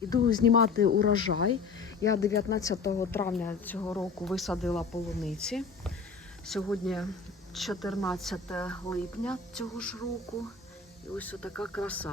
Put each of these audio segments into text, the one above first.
Іду знімати урожай. Я 19 травня цього року висадила полуниці. Сьогодні 14 липня цього ж року. І ось така краса.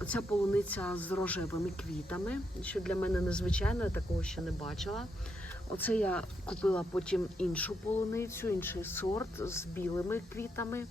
Оця полуниця з рожевими квітами, що для мене незвичайно, я такого ще не бачила. Оце я купила потім іншу полуницю, інший сорт з білими квітами.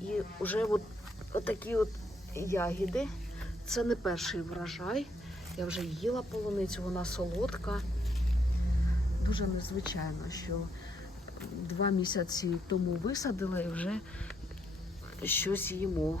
І вже от, отакі от ягіди. Це не перший врожай. Я вже їла полуницю, вона солодка. Дуже незвичайно, що два місяці тому висадила і вже щось їмо.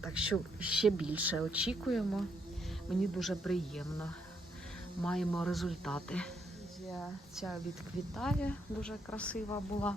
Так що ще більше очікуємо. Мені дуже приємно. Маємо результати. Ця відквітає, дуже красива була.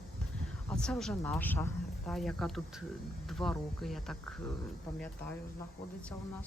А це вже наша, та, яка тут два роки, я так е, пам'ятаю, знаходиться у нас.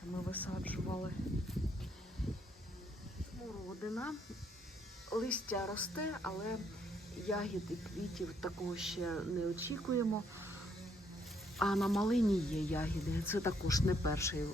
Це ми висаджували. Смородина. Листя росте, але ягід і квітів такого ще не очікуємо. А на малині є ягіди. Це також не перший,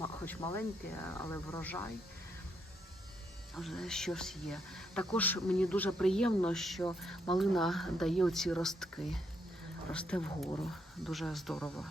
хоч маленький, але врожай. Вже щось є. Також мені дуже приємно, що малина дає оці ростки. Росте вгору. Дуже здорово.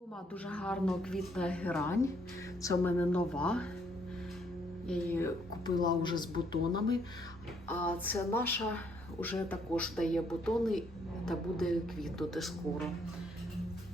Дома дуже гарно квітне герань. Це у мене нова. Я її купила вже з бутонами. А це наша вже також дає бутони та буде квітнути скоро.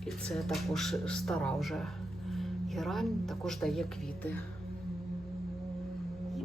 І це також стара вже герань, також дає квіти.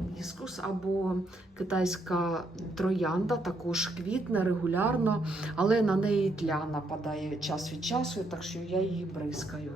Гібіскус або китайська троянда також квітне регулярно, але на неї тля нападає час від часу, так що я її бризкаю.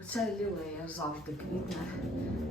Оця лілея завжди квітне,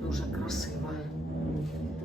дуже красива.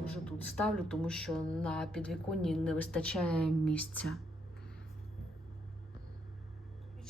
Дуже тут ставлю, тому що на підвіконні не вистачає місця.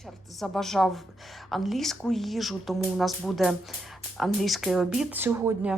Річард забажав англійську їжу, тому у нас буде англійський обід сьогодні.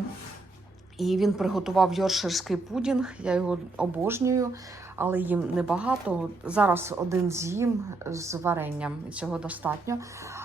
І він приготував йорширський пудінг. Я його обожнюю, але їм небагато. Зараз один з'їм з варенням, і цього достатньо.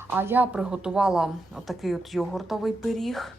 А я приготувала отакий от йогуртовий пиріг.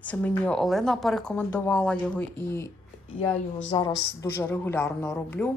Це мені Олена порекомендувала його, і я його зараз дуже регулярно роблю.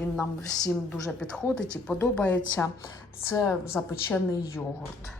Він нам всім дуже підходить і подобається. Це запечений йогурт.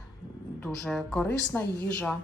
Дуже корисна їжа,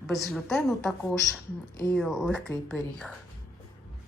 без глютену також і легкий пиріг.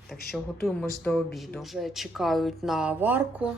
Так що готуємось до обіду. Вже чекають на варку,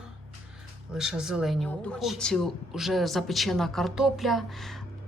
лише зелені у духовці. Вже запечена картопля.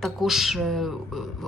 Також е,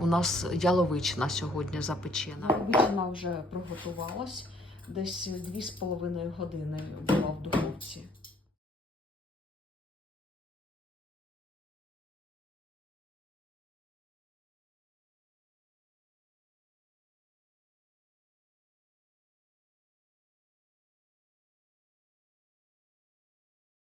у нас яловичина сьогодні запечена. Яловичина вже приготувалась. Десь 2,5 години була в духовці.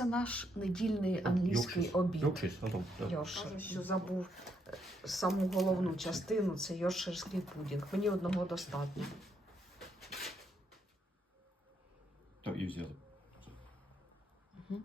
Це наш недільний англійський обід. Ну. Йоршир. Що забув е, саму головну частину це йорширський пудінг. Мені одного достатньо. Так, і взяли. Мгм.